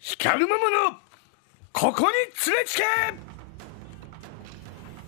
光るママのここに連れつけ！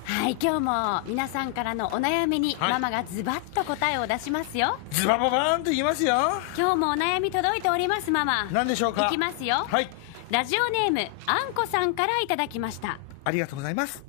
はい今日も皆さんからのお悩みにはい。ママがズバッと答えを出しますよ。ズバババーンと言いますよ。今日もお悩み届いておりますママ。何でしょうか？いきますよ。はい。ラジオネームあんこさんからいただきました。ありがとうございます。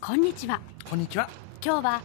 こんにちは。こんにちは。今日は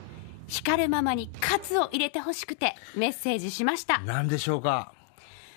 光るママにカツを入れてほしくてメッセージしました。何でしょうか？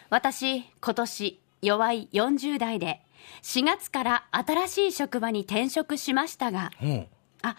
私今年弱い40代で4月から新しい職場に転職しましたがう。んあ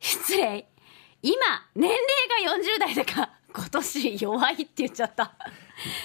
失礼。今年齢が40代でか今年弱いって言っちゃった。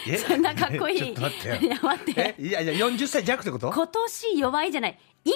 え？そんなかっこいい。ちょっと待ってよ。いや待っえ？ていやいや40歳弱ってこと？今年弱いじゃない。今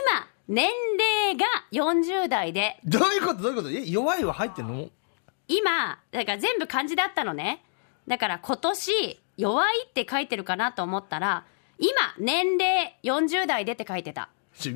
年齢が40代で。どういうこと？どういうこと？え？弱いは入ってんの？今だから全部漢字だったのね。だから今年弱いって書いてるかなと思ったら今年齢40代でって書いてた。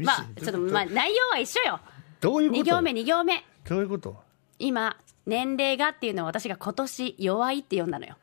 まあちょっとまあ内容は一緒よ。2どういうこと？行目2行目。どういうこと？今年齢がっていうのは私が今年弱いって読んだのよ。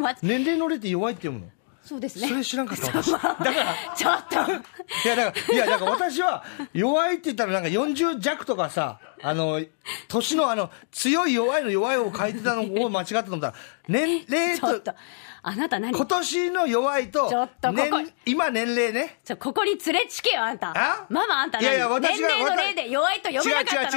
ま年齢の例って弱いって読むの？そうですね。それ知らんかった私。だからちょっと。いやだからいやだから私は弱いって言ったらなんか40弱とかさあの年のあの強い弱いの弱いを書いてたのを間違ったと思ったら年齢と ちょっとあなた何？今年の弱いとちょっとここ。年今年齢ね。ちょここに連れちけよあんた。あ？ママあんた何？いやいや私が年齢の例で弱いとなかった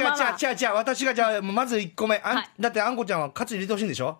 のママ違う違う違う違う。違う私がじゃあまず1個目あん、はいだってあんこちゃんはカツ入れてほしいんでしょ？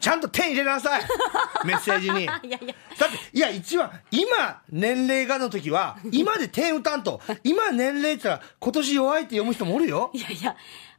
ちゃんと点入れなさい。メッセージに。いやいやだっていや一番今年齢がの時は 今で点打たんと今年齢って言ったら今年弱いって読む人もおるよ。いやいや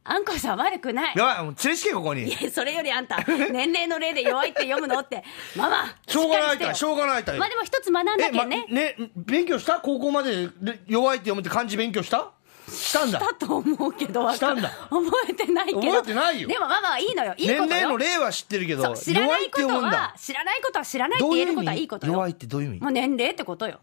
あんこさん悪くない。やばい。もう連れてけここに。いやそれよりあんた 年齢の例で弱いって読むのってママしょうがないたい。しょうがないたい。まあでも一つ学んだけんね、ね勉強した？高校までで弱いって読むって漢字勉強した？したんだ。だと思うけどわかしたんだ。覚えてないけど。覚えてないよ。でもママはいいのよ。いい年ことよ。齢の例は知ってるけど知らな弱いっていことは知らないことは知らないって言えることはいい味ことよ。弱いってどういう意味？もう年齢ってことよ。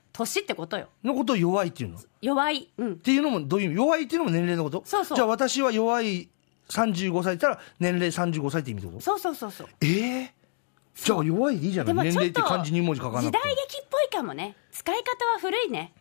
年ってことよ。のことを弱いっていうの？っ弱い。うん。ていうのもどういう意味？弱いっていうのも年齢のこと？そうそう。じゃあ私は弱い35歳って言ったら年齢35歳って意味ってこと？そうそうそうそう。ええじゃあ弱いでいいじゃない。年齢って漢字2文字書かな時くて代劇っぽいかもね。使い方は古いね。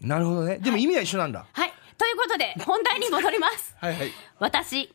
なるほどね。でも意味は一緒なんだ。はいということで本題に戻ります。はいはい。私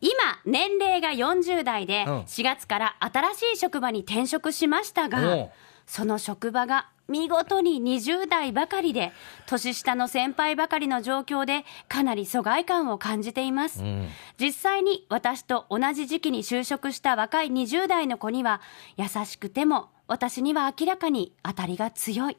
今年齢が40代でうん。4月から新しい職場に転職しましたおがう。その職場が見事に20代ばかりで年下の先輩ばかりの状況でかなり疎外感を感じています、うん。実際に私と同じ時期に就職した若い20代の子には優しくても私には明らかに当たりが強い、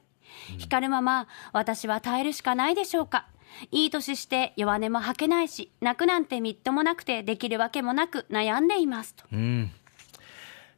光るまま私は耐えるしかないでしょうかいい年して弱音も吐けないし泣くなんてみっともなくてできるわけもなく悩んでいますと。うん。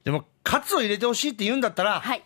でもカツを入れてほしいって言うんだったら、はい。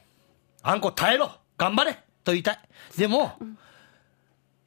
あんこ耐えろ頑張れと言いたい。でも、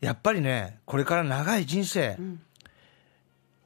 やっぱりねこれから長い人生、ん。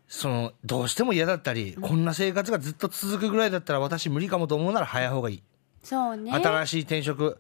そのどうしても嫌だったり、こんな生活がずっと続くぐらいだったら私無理かもと思うなら早い方がいい、そうね。新しい転職。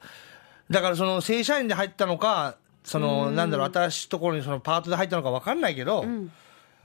だからその正社員で入ったのかその、なんだろう新しいところにそのパートで入ったのか分かんないけど、ん。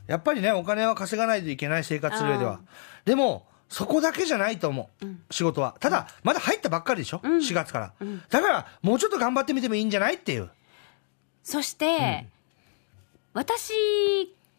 やっぱりねお金は稼がないといけない生活する上では。でもそこだけじゃないと思う、仕事は。ただまだ入ったばっかりでしょ、4月から、だからもうちょっと頑張ってみてもいいんじゃないっていう。そして、私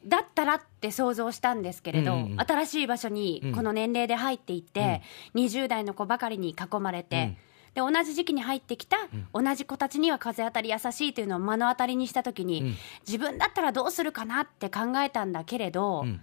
だったらって想像したんですけれど、うんうんうん。新しい場所にこの年齢で入っていって、20代の子ばかりに囲まれて、で同じ時期に入ってきた、同じ子たちには風当たり優しいというのを目の当たりにした時に、ん。自分だったらどうするかなって考えたんだけれど、ん。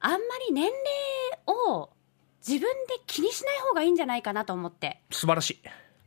あんまり年齢を自分で気にしない方がいいんじゃないかなと思って。素晴らし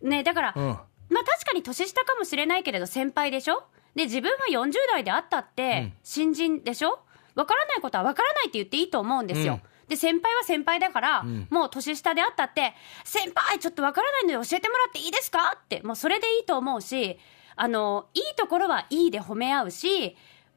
い、ね、だから、うん、まあ確かに年下かもしれないけれど先輩でしょ？で自分は40代であったって新人でしょ？わからないことはわからないって言っていいと思うんですよ、うんで先輩は先輩だから、ん。もう年下であったって先輩ちょっとわからないので教えてもらっていいですか？ってもうそれでいいと思うしあのいいところはいいで褒め合うし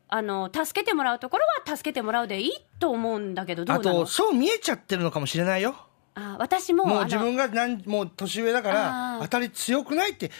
あの助けてもらうところは助けてもらうでいいと思うんだけどどうあなの？とそう見えちゃってるのかもしれないよ。あ私ももう自分がなんもう年上だから当たり強くないって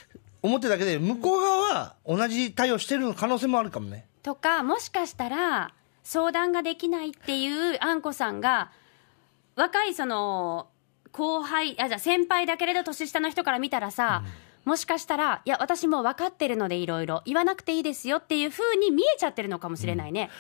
思ってるだけで向こう側は同じ対応してる可能性もあるかもね。とかもしかしたら相談ができないっていうあんこさんが若いその後輩あじゃあ先輩だけれど年下の人から見たらさ、もしかしたらいや私も分かってるのでいろいろ言わなくていいですよっていうふうに見えちゃってるのかもしれないね、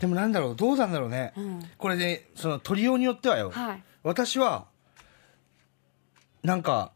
でもなんだろうどうなんだろうね、うん。これねその取りようによってはよ、はい。私はなんか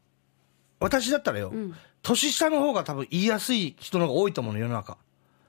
私だったらよ、うん。年下の方が多分言いやすい人の方が多いと思うの世の中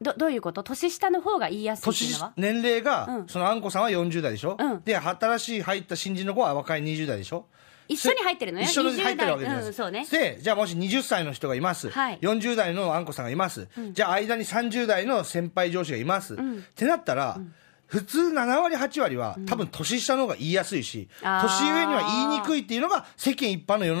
どどういうこと？年下の方が言いやすいっていう年のは？年齢が、うん。そのあんこさんは40代でしょ、うん。で新しい入った新人の子は若い20代でしょ？一緒に入ってるのよ。一緒に入ってるわけじゃない20代うん、そうね。でじゃあもし20歳の人がいます、はい。40代のあんこさんがいます、じゃあ間に30代の先輩上司がいます、ん。ってなったら、普通7割8割は多分年下の方が言いやすいし、あー。年上には言いにくいっていうのが世間一般の世の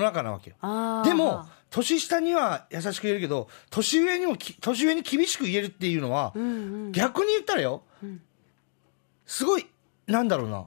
中なわけよ。あー。でも年下には優しく言えるけど年上にもき年上に厳しく言えるっていうのは、うんうん。逆に言ったらよ、すごいなんだろうな。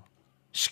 し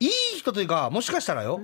いい人というかもしかしたらよ、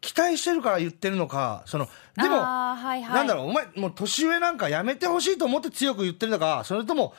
期待してるから言ってるのかそのでもはいはい、なんだろうお前もう年上なんかやめてほしいと思って強く言ってるのかそれとも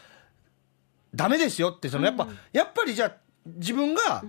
ダメですよってそのやっぱ、やっぱりじゃあ自分が、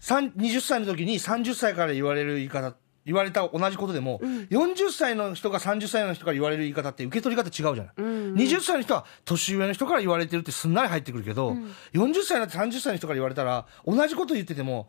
三20歳の時に30歳から言われる言い方言われた同じことでも、40歳の人が30歳の人から言われる言い方って受け取り方違うじゃない、うん。20歳の人は年上の人から言われてるってすんなり入ってくるけど、40歳になって30歳の人から言われたら同じこと言ってても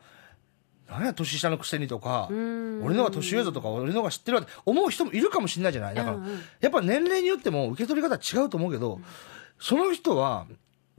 何や年下のくせにとか、ん。俺の方が年上ぞとか俺の方が知ってるわって思う人もいるかもしれないじゃない。だから、うんうん。やっぱ年齢によっても受け取り方違うと思うけど、その人は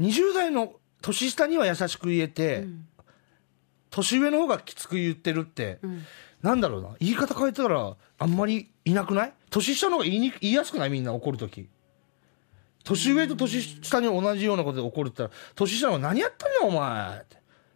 20代の年下には優しく言えて、年上の方がきつく言ってるって、んなんだろうな。言い方変えたらあんまりいなくない？年下の方が言いに言いやすくない？みんな怒る時。年上と年下に同じようなことで怒るって言ったら年下の方が何やったんやお前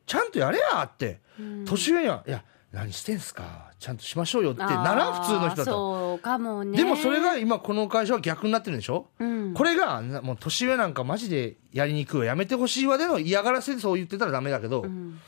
ちゃんとやれやって、年上にはいや何してんすか？ちゃんとしましょうよってなら普通の人だそうかもね。でもそれが今この会社は逆になってるんでしょ、うん。これがなもう年上なんかマジでやりにくいわやめてほしいわでの嫌がらせでそう言ってたらダメだけど、ん。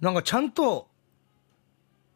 なんかちゃんと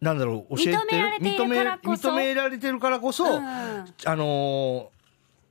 なんだろう教えてる？認められているからこそ。認められてるからこそ、うん。あの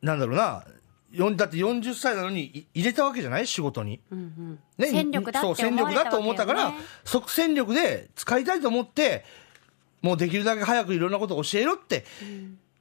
ーなんだろうな。だって40歳なのにい入れたわけじゃない？仕事に、うんうん。ね、戦力だそう戦力だと思ったから、即戦力で使いたいと思ってもうできるだけ早くいろんなことを教えろって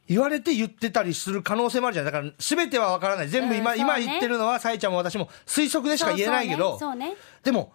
言われて言ってたりする可能性もあるじゃん。だから全ては分からない。全部今,、うんそうね。今言ってるのはさえちゃんも私も推測でしか言えないけど。そうね。そうね。でも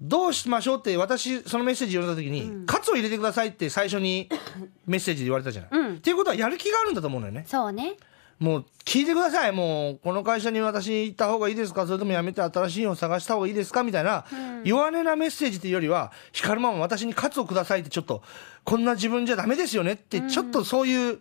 どうしましょうって私そのメッセージ読んだ時に、カツを入れてくださいって最初に メッセージで言われたじゃない、うん。っていうことはやる気があるんだと思うのよね。そうね。もう聞いてください。もうこの会社に私行った方がいいですか？それともやめて新しいのを探した方がいいですか？みたいな、弱音なメッセージというよりは光ママ私にカツをくださいってちょっとこんな自分じゃダメですよねってちょっとそういう、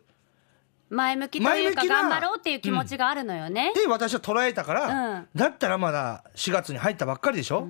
前向きというか頑張ろうっていう気持ちがあるのよね、で私は捉えたから、うん。だったらまだ4月に入ったばっかりでしょ、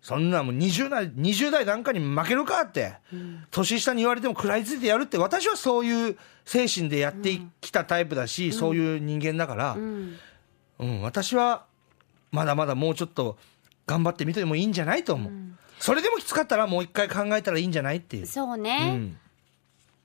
そんなもう20代 ,20 代なんかに負けるかって、年下に言われても食らいついてやるって私はそういう精神でやってきたタイプだし、そういう人間だから、うん。うん、私はまだまだもうちょっと頑張ってみてもいいんじゃないと思う、それでもきつかったらもう一回考えたらいいん。じゃないっていう、そううね、ん、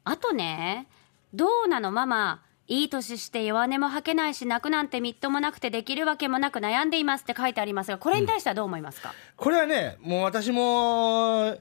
あとねどうなのママいい年して弱音も吐けないし泣くなんてみっともなくてできるわけもなく悩んでいますって書いてありますがこれに対してはどう思いますか、これはねもう私も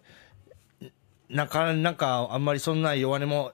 なんかなんかあんまりそんな弱音も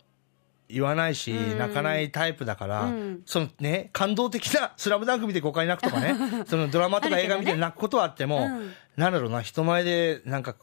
言わないし、うん。泣かないタイプだから、うん。そのね感動的な 「スラムダンク見て5回泣くとかね そのドラマとか映画見て泣くことはあっても、うん。なんだろうな人前でなんか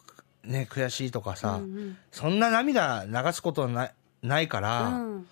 ね悔しいとかさ、うん。そんな涙流すことはないないから、うん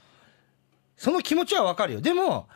その気持ちはわかるよ。でも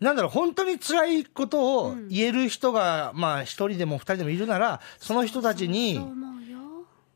なんだろう本当に辛いことを言える人が、まあ一人でも二人でもいるならその人たちに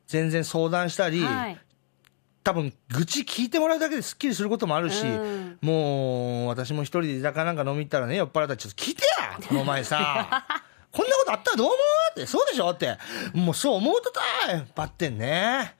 全然相談したり、はい。多分愚痴聞いてもらうだけですっきりすることもあるし、うん。もう私も一人で居酒屋なんか飲み行ったらね酔っ払ったらちょっと聞いてやこの前さ。こんなことあったらどう思うって。そうでしょって。もうそう思うとた。いばってんね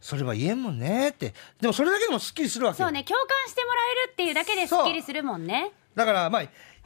それは言えんもんねって。でもそれだけでもすっきりするわけよ。そうね共感してもらえるっていうだけですっきりするもんね。だからまあ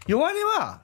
弱音は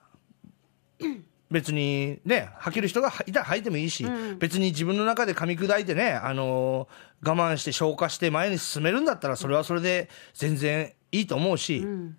別にね吐ける人がいたら吐いてもいいし、うん。別に自分の中で噛み砕いてね、あのー我慢して消化して前に進めるんだったらそれはそれで全然いいと思うし、うん。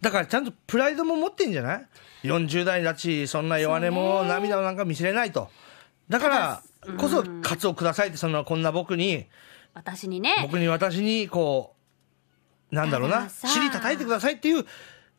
だからちゃんとプライドも持ってんじゃない？40代だしそんな弱音も涙なんか見せれないと。だからこそカツをくださいってそんなこんな僕に。私にね。僕に私にこなんだろうな。尻叩いてくださいっていう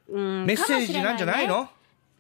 うんメッセージなんじゃないの？ね。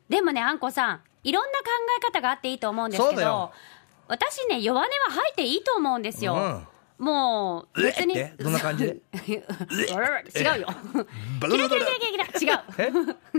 でもねあんこさんいろんな考え方があっていいと思うんですけど私ね弱音は吐いていいと思うんですよ、もう別にうえ？ってどんな感じ？で違うよ。バキラキラキラキラ。違う。え？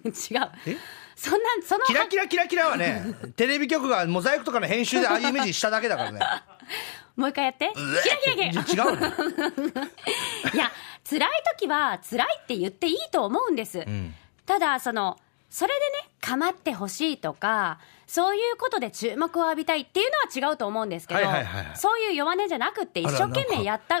違う。え？そんなそのキラキラキラキラはね テレビ局がモザイクとかの編集でああいうイメージしただけだからね。もう一回やって。キラキラキラ違うね いや辛い時は辛いって言っていいと思うんです、ん。ただそのそれでね構ってほしいとかそういうことで注目を浴びたいっていうのは違うと思うんですけど、はいはいはいはい。そういう弱音じゃなくって一生懸命やった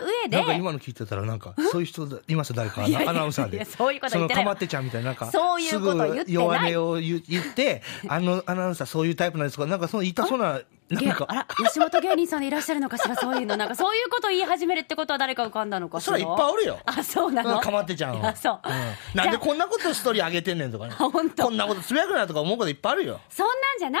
上でなんか今の聞いてたらなんかそういう人います誰かアナアナウンサーで。そういうこと言ってないそのかまってちゃんみたいななんかそういうこと言ってない。弱音を言言ってあのアナウンサーそういうタイプなんですかなんかその痛そうななんか。あら吉本芸人さんでいらっしゃるのかしらそういうの。なんかそういうことを言い始めるってことは誰か浮かんだのかしら。それいっぱいおるよ。あそうなの？かまってちゃんはあそう、うん。なんでこんなことストーリー上げてんねんとかね。あ 本当。こんなことつぶやくなとか思うこといっぱいあるよ。そんなんじゃな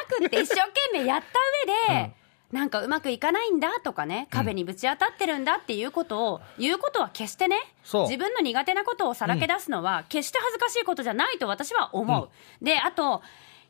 くって一生懸命やった上で、なんかうまくいかないんだとかね壁にぶち当たってるんだっていうことを言うことは決してねそう。自分の苦手なことをさらけ出すのは決して恥ずかしいことじゃないと私は思う、であと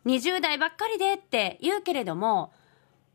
20代ばっかりでって言うけれども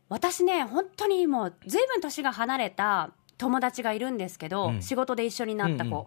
私ね本当にもう随分年が離れた友達がいるんですけど、うん。仕事で一緒になった子、うんうん。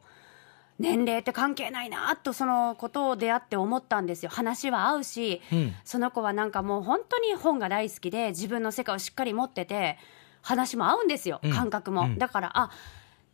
年齢って関係ないなとそのことを出会って思ったんですよ。話は合うし、うん。その子はなんかもう本当に本が大好きで自分の世界をしっかり持ってて話も合うんですようん。感覚も、うん。だからあ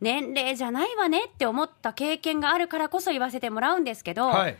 年齢じゃないわねって思った経験があるからこそ言わせてもらうんですけど、はい。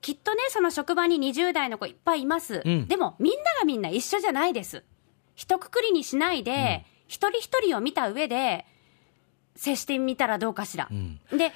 きっとねその職場に20代の子いっぱいいます、うん。でもみんながみんな一緒じゃないです一括りにしないで、一人一人を見た上で接してみたらどうかしら、うん。で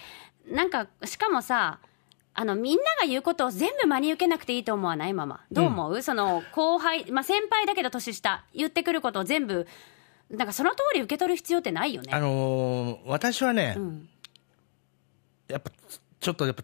なんかしかもさあのみんなが言うことを全部真に受けなくていいと思わない？ママ。どう思う、その後輩、まあ、先輩だけど年下言ってくることを全部なんかその通り受け取る必要ってないよね？あのー私はねうん。やっぱちょっとやっぱ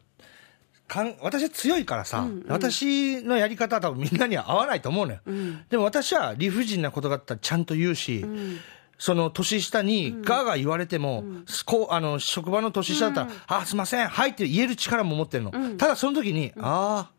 かん私は強いからさ、うんうん。私のやり方は多分みんなには合わないと思うのよ、うん。でも私は理不尽なことがあったらちゃんと言うし、うん。その年下にガーガー言われても、こうあの職場の年下だったら「あすいませんはい」って言える力も持ってるの、うん。ただその時に、ああ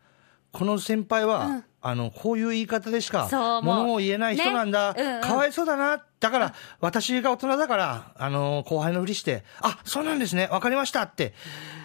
この先輩は、うん。あのこういう言い方でしか物を言えない人なんだ、ね。うんうん。かわいそうだな。だから私が大人だからあの後輩のふりして「あそうなんですね。分かりました」って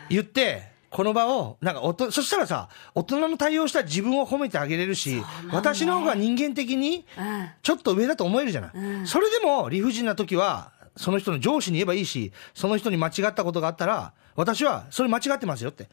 言ってこの場をなんかおとそしたらさ大人の対応したら自分を褒めてあげれるし、私の方が人間的にうん。ちょっと上だと思えるじゃない、うん。それでも理不尽な時はその人の上司に言えばいいしその人に間違ったことがあったら私はそれ間違ってますよって。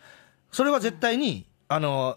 それは絶対にあの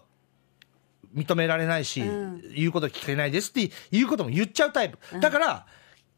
認められないし、うん。言うこと聞けないですっていうことも言っちゃうタイプ。だから、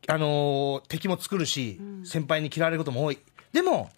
あの敵も作るし、先輩に嫌われることも多い。でも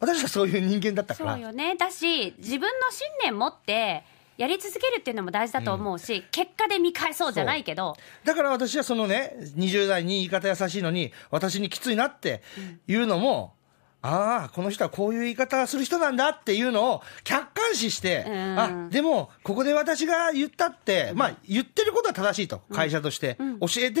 私はそういう人間だったから。そうよね。だし自分の信念持ってやり続けるっていうのも大事だと思うし、結果で見返そうじゃないけど。だから私はそのね20代に言い方優しいのに私にきついなっていうのも、ああこの人はこういう言い方する人なんだっていうのを客観視して、うん。あでもここで私が言ったって、まあ言ってることは正しいと会社として、教えて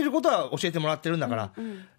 ることは教えてもらってるんだから、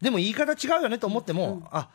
でも言い方違うよねと思っても、あ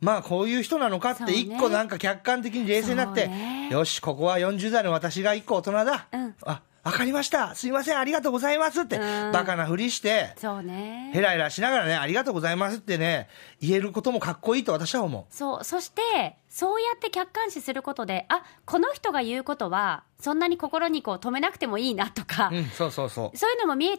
まあこういう人なのかって一個なんか客観的に冷静になって、ね。よしここは40代の私が一個大人だ、うん。あわかりました。すいませんありがとうございますって、うん。バカなふりしてそうね。ヘラヘラしながらねありがとうございますってね言えることもかっこいいと私は思う。そうそしてそうやって客観視することであこの人が言うことはそんなに心にこう止めなくてもいいなとか、うんそうそうそう。そういうのも見え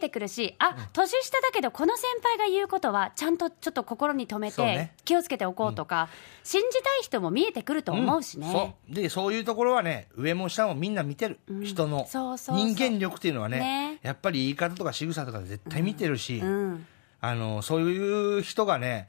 てくるしあ、年下だけどこの先輩が言うことはちゃんとちょっと心に留めて気をつけておこうとか、信じたい人も見えてくると思うしね、うでそういうところはね上も下もみんな見てる、うん。人のそうそうそう。人間力っていうのはねね。やっぱり言い方とか仕草とか絶対見てるし、うん。あのそういう人がね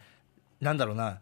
なんだろうな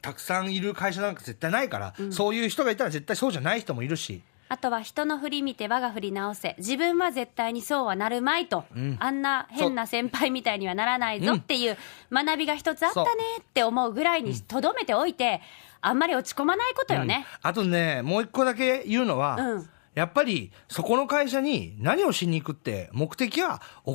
たくさんいる会社なんか絶対ないから、そういう人がいたら絶対そうじゃない人もいるし。あとは人の振り見て我が振り直せ。自分は絶対にそうはなるまいと、うん。あんな変な先輩みたいにはならないぞっていう学びが一つあったねって思うぐらいにとどめておいてあんまり落ち込まないことよね。うん。あとねもう一個だけ言うのは、うんやっぱりそこの会社に何をしに行くって目的はお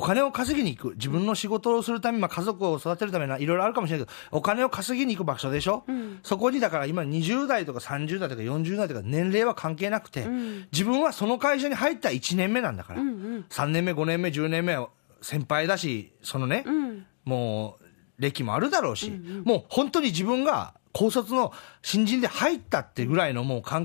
金を稼ぎに行く。自分の仕事をするため、まあ、家族を育てるためないろいろあるかもしれないけどお金を稼ぎに行く場所でしょ、うん。そこにだから今20代とか30代とか40代とか年齢は関係なくて、うん。自分はその会社に入った1年目なんだから、うんうん。3年目5年目10年目は先輩だしそのね、うん。もう歴もあるだろうし、うんうん。もう本当に自分が高卒の新人で入ったってぐらいのもう感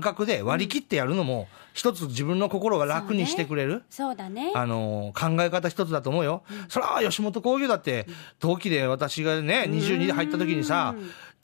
覚で割り切ってやるのも一つ自分の心が楽にしてくれる、そうだね。あの考え方一つだと思うよ、それは吉本興業だって同期で私がね22で入った時にさ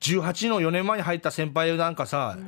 18の4年前に入った先輩なんかさ、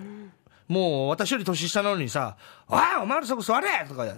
もう私より年下なのにさ「おいお前らそこ座れ!」とかあ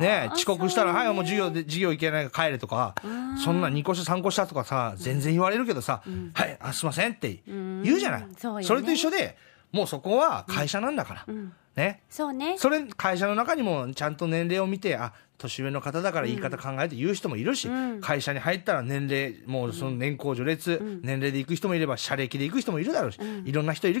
ね遅刻したら「そうねはいもう授業で授業行けないから帰れ」とかそんな2個下3個下とかさ全然言われるけどさ「はいあすいません」って言うじゃない、それと一緒でもうそこは会社なんだから、うん。ね。そうね。それ会社の中にもちゃんと年齢を見てあ年上の方だから言い方考えて言う人もいるし、うん。会社に入ったら年齢もうその年功序列、年齢で行く人もいれば社歴で行く人もいるだろうし、いろん。な人いる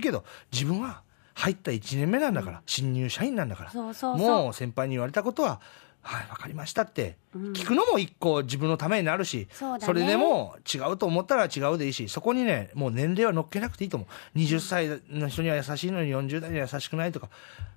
けど自分は入った1年目なんだから、新入社員なんだから。そうそうそう。もう先輩に言われたことははい分かりましたって。聞くのも一個自分のためになるし、そうだね。れでも違うと思ったら違うでいいしそこにねもう年齢は乗っけなくていいと思う。20歳の人には優しいのに40代には優しくないとか。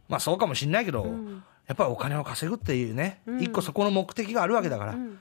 まあそうかもしんないけど、ん。やっぱりお金を稼ぐっていうね、うん。一個そこの目的があるわけだから、うん。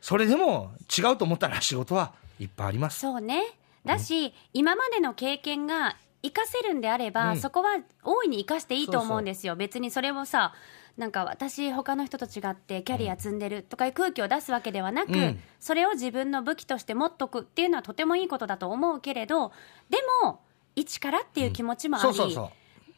それでも違うと思ったら仕事はいっぱいあります。そうね。だし、今までの経験が活かせるんであれば、うん。そこは大いに活かしていいと思うんですよ。別にそれをさなんか私他の人と違ってキャリア積んでるとかいう空気を出すわけではなく、うん。それを自分の武器として持っとくっていうのはとてもいいことだと思うけれどでも一からっていう気持ちもあり、そうそうそ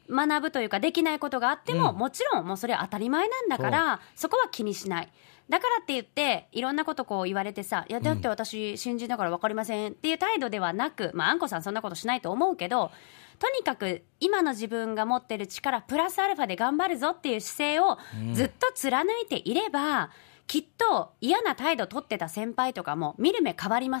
う。学ぶというかできないことがあっても、うん。もちろんもうそれは当たり前なんだからそこは気にしないだからって言っていろんなことこう言われてさ「いやだって私新人だから分かりません」っていう態度ではなくまああんこさんそんなことしないと思うけどとにかく今の自分が持ってる力プラスアルファで頑張るぞっていう姿勢をずっと貫いていれば、きっと嫌な態度取ってた先輩とかも見る目変わりま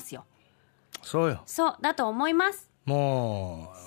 すよ。そうよ。そうだと思います。もう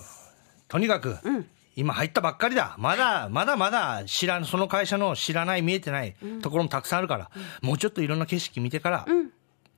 とにかく、うん今入ったばっかりだ。まだまだまだ知らんその会社の知らない見えてないところもたくさんあるから、もうちょっといろんな景色見てから、うん。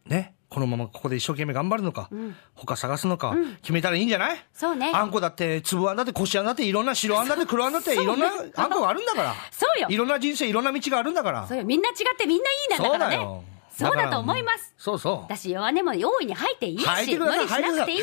ねこのままここで一生懸命頑張るのか、ん。他探すのかん。決めたらいいんじゃない、そうね。あんこだって粒あんだってこしあんだっていろんな白あんだって黒あんだっていろんなあんこがあるんだから。そうよ。いろんな人生いろんな道があるんだから。そうよ。みんな違ってみんないいなんだからね。よ。そうだと思います。そうそう。だし弱音も大いに入っていいし無理しなくていい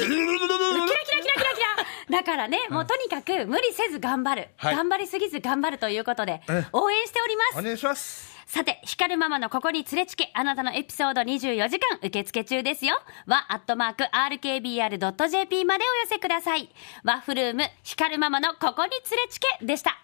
だからね、もうとにかく無理せず頑張る、はい。頑張りすぎず頑張るということで。え応援しております。お願いします。さて光るママのここに連れつけあなたのエピソード24時間受付中ですよ。はアットマーク RKBR.jp までお寄せください。ワッフルーム光るママのここに連れつけでした